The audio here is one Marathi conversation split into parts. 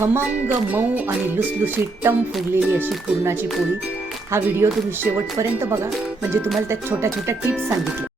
खमंग मऊ आणि लुसलुशी टम फुगलेली अशी पुरणाची पोळी. हा व्हिडिओ तुम्ही शेवटपर्यंत बघा. म्हणजे तुम्हाला त्या छोट्या छोट्या टिप्स सांगितल्या.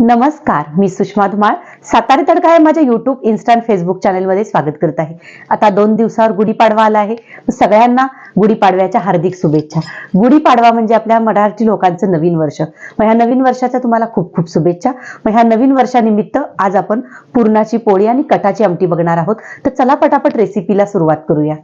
नमस्कार मी सुषमा धुमाळ. सातारा तडका या माझ्या युट्यूब इन्स्टा आणि फेसबुक चॅनलमध्ये स्वागत करत आहे. आता दोन दिवसावर गुढीपाडवा आला आहे. सगळ्यांना गुढीपाडव्याच्या हार्दिक शुभेच्छा. गुढीपाडवा म्हणजे आपल्या मराठी लोकांचं नवीन वर्ष. मग ह्या नवीन वर्षाच्या तुम्हाला खूप खूप शुभेच्छा. मग ह्या नवीन वर्षानिमित्त आज आपण पुरणाची पोळी आणि कटाची आमटी बघणार आहोत. तर चला पटापट रेसिपीला सुरुवात करूया.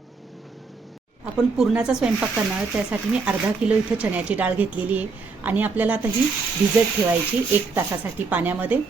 आपण पुरणाचा स्वयंपाक करणार आहोत त्यासाठी मी अर्धा किलो इथं चण्याची डाळ घेतलेली आहे. आणि आपल्याला आता ही भिजत ठेवायची एक तासासाठी पाण्यामध्ये.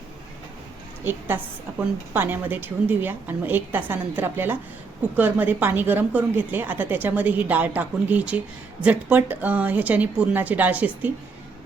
एक तास आपण पाण्यामध्ये ठेवून देऊया. आणि मग एक तासानंतर आपल्याला कुकरमध्ये पाणी गरम करून घेतले. आता त्याच्यामध्ये ही डाळ टाकून घ्यायची. झटपट ह्याच्याने पुरणाची डाळ शिजती.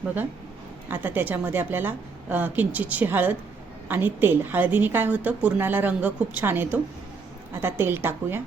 बघा. आता त्याच्यामध्ये आपल्याला किंचितशी हळद आणि तेल. हळदीने काय होतं? पुरणाला रंग खूप छान येतो. आता तेल टाकूया.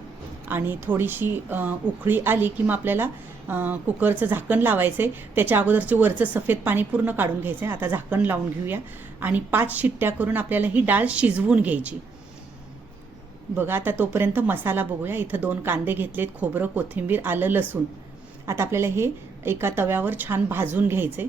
आणि थोडीशी उखळी उकळी आली की मग आपल्याला कुकरचं झाकण लावायचं आहे त्याच्या अगोदरचे वरचं सफेद पाणी पूर्ण काढून घ्यायचं आहे आता झाकण लावून घेऊया. आणि पाच शिट्ट्या करून आपल्याला ही डाळ शिजवून घ्यायची. बघा आता तोपर्यंत मसाला बघूया. इथं दोन कांदे घेतलेत खोबरं कोथिंबीर आलं लसूण. आता आपल्याला हे एका तव्यावर छान भाजून घ्यायचे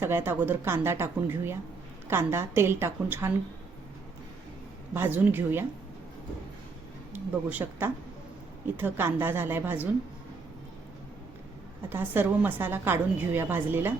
सगळ्यात अगोदर कांदा टाकून घेऊया. कांदा तेल टाकून छान भाजून घेऊया. बघू शकता. इथं कांदा झाला आहे भाजून. आता हा सर्व मसाला काढून घेऊया भाजलेला.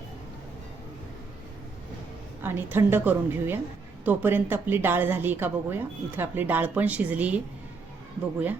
आणि थंड करून घेऊया. तोपर्यंत आपली डाळ झाली का बघूया. इथं आपली डाळ पण शिजली आहे बघूया.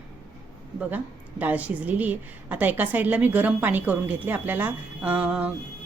बघा डाळ शिजलेली आहे आता एका साईडला मी गरम पाणी करून घेतले. आपल्याला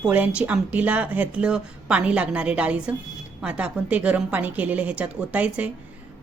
पोळ्यांची आमटीला ह्यातलं पाणी लागणार आहे डाळीचं. मग आता आपण ते गरम पाणी केलेलं ह्याच्यात ओतायचं आहे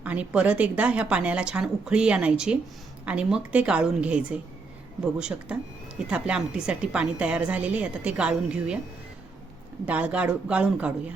आणि परत एकदा ह्या पाण्याला छान उखळी आणायची. आणि मग ते गाळून घ्यायचे. बघू शकता इथं आपल्या आमटीसाठी पाणी तयार झालेले आहे आता ते गाळून घेऊया. डाळ गाळू गाळून काढूया.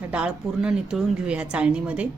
तर डाळ पूर्ण नितळून घेऊया चाळणीमध्ये.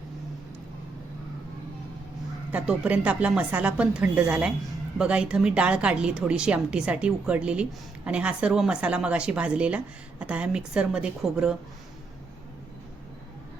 तर तोपर्यंत आपला मसाला पण थंड झालाय. बघा इथं मी डाळ काढली थोडीशी आमटीसाठी उकडलेली. आणि हा सर्व मसाला मगाशी भाजलेला. आता ह्या मिक्सरमध्ये खोबरं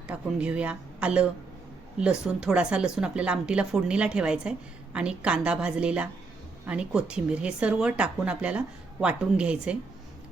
टाकून घेऊया. आलं. लसूण थोडासा लसूण आपल्याला आमटीला फोडणीला ठेवायचा आहे आणि कांदा भाजलेला आणि कोथिंबीर हे सर्व टाकून आपल्याला वाटून घ्यायचं आहे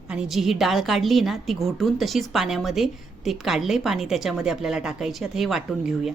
आणि जी ही डाळ काढली ना ती घोटून तशीच पाण्यामध्ये ते काढलंय पाणी त्याच्यामध्ये आपल्याला टाकायची. आता हे वाटून घेऊया.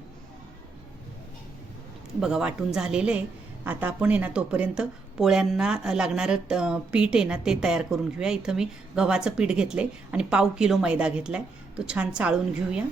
बघा वाटून झालेलं आहे. आता आपण आहे ना तोपर्यंत पोळ्यांना लागणारं पीठ आहे ना ते तयार करून घेऊया. इथं मी गव्हाचं पीठ घेतलं आहे आणि पाव किलो मैदा घेतला आहे तो छान चाळून घेऊया.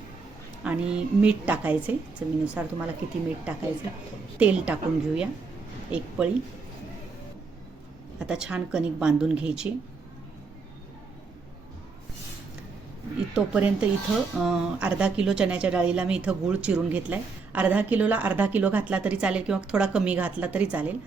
आणि मीठ टाकायचे चवीनुसार तुम्हाला किती मीठ टाकायचं तेल टाकून घेऊया एक पळी. आता छान कणिक बांधून घ्यायची. तोपर्यंत इथं अर्धा किलो चण्याच्या डाळीला मी इथं गूळ चिरून घेतला आहे अर्धा किलोला अर्धा किलो घातला तरी चालेल किंवा थोडा कमी घातला तरी चालेल.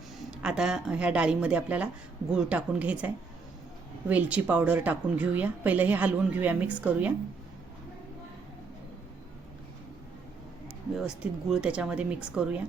आता ह्या डाळीमध्ये आपल्याला गूळ टाकून घ्यायचा आहे वेलची पावडर टाकून घेऊया. पहिलं हे हलवून घेऊया मिक्स करूया. व्यवस्थित गूळ त्याच्यामध्ये मिक्स करूया.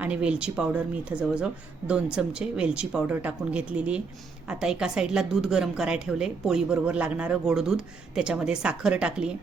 आणि वेलची पावडर मी इथं जवळजवळ दोन चमचे वेलची पावडर टाकून घेतलेली आहे. आता एका साईडला दूध गरम करायला ठेवले पोळीबरोबर लागणारं गोड दूध त्याच्यामध्ये साखर टाकली आहे.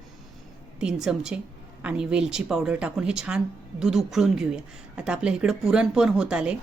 तीन चमचे. आणि वेलची पावडर टाकून हे छान दूध उकळून घेऊया. आता आपल्या इकडं पुरण पण होत आले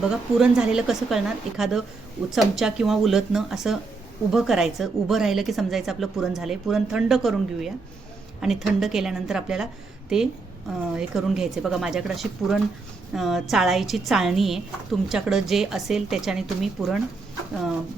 बघा पुरण झालेलं कसं कळणार? एखादं चमचा किंवा उलतनं असं उभं करायचं. उभं राहिलं की समजायचं आपलं पुरण झालं आहे पुरण थंड करून घेऊया. आणि थंड केल्यानंतर आपल्याला ते हे करून घ्यायचे. बघा माझ्याकडे अशी पुरण चाळायची चाळणी आहे. तुमच्याकडं जे असेल त्याच्याने तुम्ही पुरण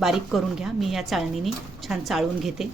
बारीक करून घ्या. मी या चाळणीने छान चाळून घेते.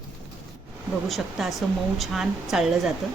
बघू शकता असं मऊ छान चाळलं जातं.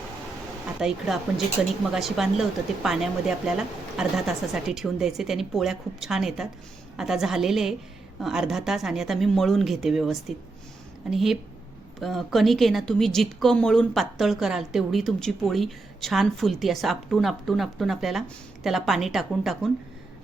आता इकडं आपण जे कणिक मगाशी बांधलं होतं ते पाण्यामध्ये आपल्याला अर्धा तासासाठी ठेवून द्यायचे. त्याने पोळ्या खूप छान येतात. आता झालेले आहे अर्धा तास आणि आता मी मळून घेते व्यवस्थित. आणि हे कणिक आहे ना तुम्ही जितकं मळून पातळ कराल तेवढी तुमची पोळी छान फुलती. असं आपटून आपटून आपटून आपल्याला त्याला पाणी टाकून टाकून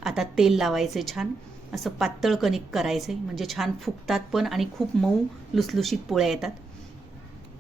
आता तेल लावायचे छान. असं पातळ कणिक करायचे म्हणजे छान फुगतात पण आणि खूप मऊ लुसलुशीत पोळ्या येतात.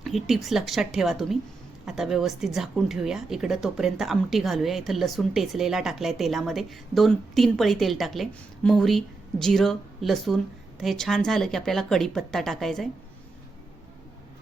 ही टिप्स लक्षात ठेवा तुम्ही. आता व्यवस्थित झाकून ठेवूया. इकडं तोपर्यंत आमटी घालूया. इथं लसूण टेचलेला टाकलाय तेलामध्ये. दोन तीन पळी तेल टाकले. मोहरी जिरं लसूण. तर हे छान झालं की आपल्याला कढीपत्ता टाकायचा आहे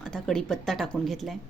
आता कढीपत्ता टाकून घेतला आहे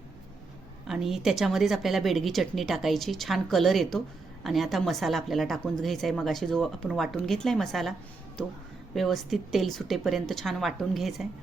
आणि त्याच्यामध्येच आपल्याला बेडगी चटणी टाकायची. छान कलर येतो. आणि आता मसाला आपल्याला टाकून घ्यायचा आहे मगाशी जो आपण वाटून घेतला आहे मसाला तो व्यवस्थित तेल सुटेपर्यंत छान वाटून घ्यायचा आहे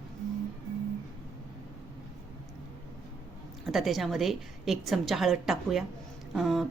आता त्याच्यामध्ये एक चमचा हळद टाकूया.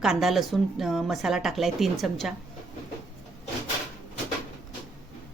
कांदा लसूण मसाला टाकला आहे तीन चमचा.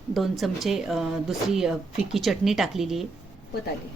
दोन चमचे दुसरी फिकी चटणी टाकलेली आहे पत आली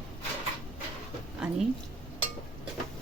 आणि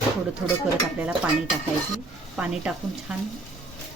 थोडं थोडं करत आपल्याला पाणी टाकायचे. पाणी टाकून छान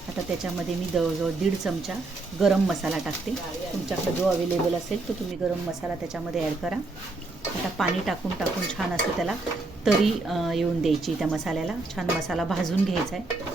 आता त्याच्यामध्ये मी जवळजवळ दीड चमचा गरम मसाला टाकते. तुमच्याकडे जो अवेलेबल असेल तो तुम्ही गरम मसाला त्याच्यामध्ये ॲड करा. आता पाणी टाकून टाकून छान असं त्याला तरी येऊन द्यायची त्या मसाल्याला. छान मसाला भाजून घ्यायचा आहे.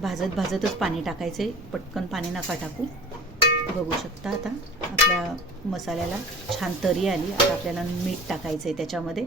भाजत भाजतच पाणी टाकायचं आहे पटकन पाणी नका टाकू. बघू शकता आता. आपल्या मसाल्याला छान तरी आली. आता आपल्याला मीठ टाकायचं आहे त्याच्यामध्ये.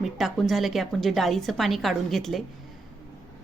मीठ टाकून झालं की आपण जे डाळीचं पाणी काढून घेतले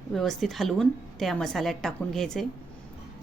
व्यवस्थित हलवून त्या मसाल्यात टाकून घ्यायचे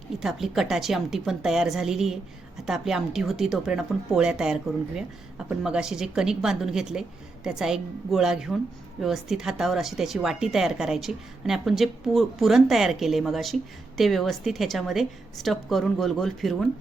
इथं आपली कटाची आमटी पण तयार झालेली आहे. आता आपली आमटी होती तोपर्यंत आपण पोळ्या तयार करून घेऊया. आपण मगाशी जे कणिक बांधून घेतले त्याचा एक गोळा घेऊन व्यवस्थित हातावर अशी त्याची वाटी तयार करायची. आणि आपण जे पु पुरण तयार केले मगाशी ते व्यवस्थित ह्याच्यामध्ये स्टफ करून गोल गोल फिरवून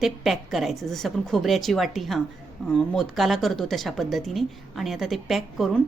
ते पॅक करायचं. जसं आपण खोबऱ्याची वाटी हां मोदकाला करतो तशा पद्धतीने आणि आता ते पॅक करून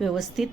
व्यवस्थित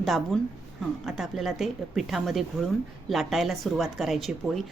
दाबून हां आता आपल्याला ते पिठामध्ये घोळून लाटायला सुरुवात करायची पोळी.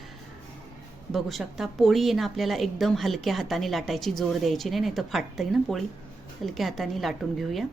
बघू शकता पोळी आहे ना आपल्याला एकदम हलक्या हाताने लाटायची जोर द्यायची नाही नाही तर फाटतंय ना पोळी. हलक्या हाताने लाटून घेऊया.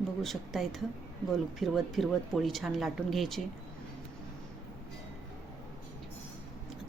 बघू शकता इथं गोल फिरवत फिरवत पोळी छान लाटून घ्यायची.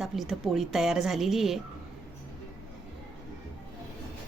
आता आपली इथं पोळी तयार झालेली आहे.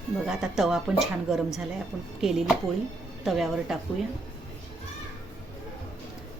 बघा आता तवा पण छान गरम झाला आहे आपण केलेली पोळी तव्यावर टाकूया.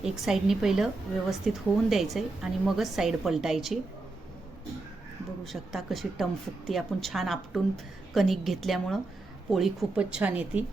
एक साईडनी पहिलं व्यवस्थित होऊन द्यायचं आहे आणि मगच साईड पलटायची. बघू शकता कशी टमफुकती आपण छान आपटून कणिक घेतल्यामुळं पोळी खूपच छान येते.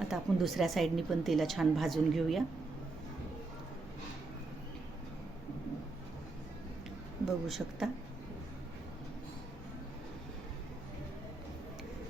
आता आपण दुसऱ्या साईडनी पण तिला छान भाजून घेऊया. बघू शकता.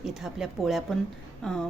इथं आपल्या पोळ्या पण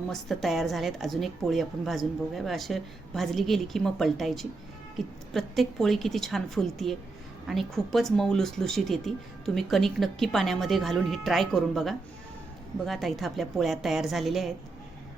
मस्त तयार झाल्यात. अजून एक पोळी आपण भाजून बघूया. असे भाजली गेली की मग पलटायची. की प्रत्येक पोळी किती छान फुलती आहे आणि खूपच मऊ लुसलुशीत येते. तुम्ही कणिक नक्की पाण्यामध्ये घालून ही ट्राय करून बघा. बघा आता इथं आपल्या पोळ्या तयार झालेल्या आहेत.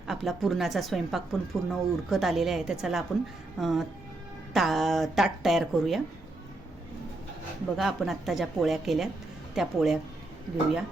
आपला पुरणाचा स्वयंपाक पण पूर्ण उरकत आलेला आहे. त्याच्याला आपण ता ताट तयार करूया. बघा आपण आत्ता ज्या पोळ्या केल्यात त्या पोळ्या घेऊया.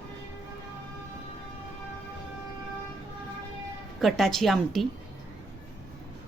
कटाची आमटी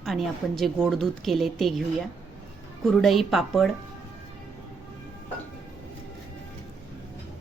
आणि आपण जे गोड दूध केले ते घेऊया. कुरडई पापड.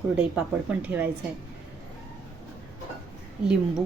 कुरडई पापड पण ठेवायचं आहे. लिंबू.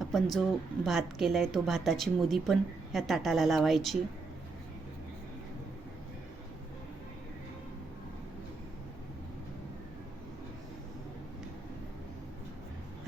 आपण जो भात केला आहे तो भाताची मुदी पण ह्या ताटाला लावायची.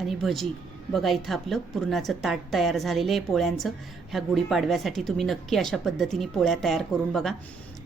आणि भजी. बघा इथं आपलं पुरणाचं ताट तयार झालेलं आहे पोळ्यांचं. ह्या गुढीपाडव्यासाठी तुम्ही नक्की अशा पद्धतीने पोळ्या तयार करून बघा.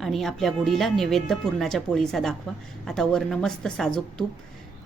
आणि आपल्या गुढीला नैवेद्य पुरणाच्या पोळीचा दाखवा. आता वरनं मस्त साजूक तूप.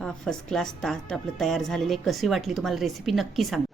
हा फर्स्ट क्लास ताट आपलं तयार झालेलं आहे. कशी वाटली तुम्हाला रेसिपी नक्की सांगा.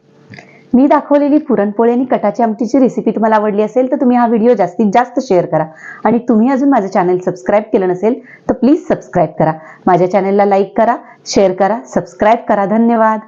मी दाखवलेली पुरणपोळी आणि कटाची आमटीची रेसिपी तुम्हाला आवडली असेल तर तुम्ही हा व्हिडिओ जास्तीत जास्त शेअर करा. आणि तुम्ही अजून माझं चॅनल सबस्क्राईब केलं नसेल तर प्लीज सबस्क्राईब करा. माझ्या चॅनलला लाईक करा शेअर करा सबस्क्राईब करा. धन्यवाद.